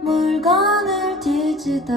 물건을 뒤지다.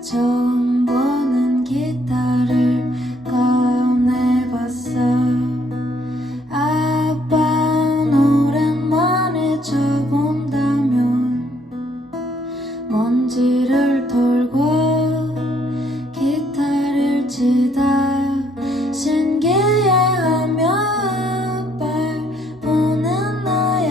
정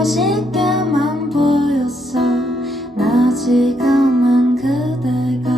멋있게만 보였어. 나 지금은 그대가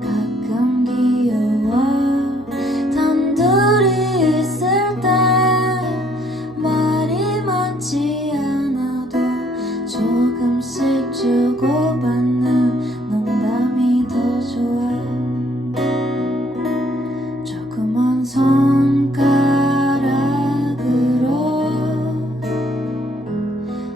가끔 귀여워. 단둘이 있을 때 말이 많지 않아도 조금씩 주고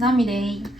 ザミレイ。